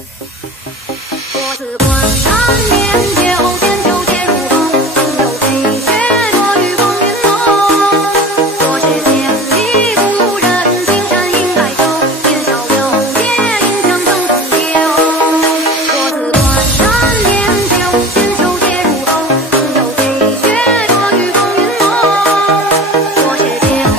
我是。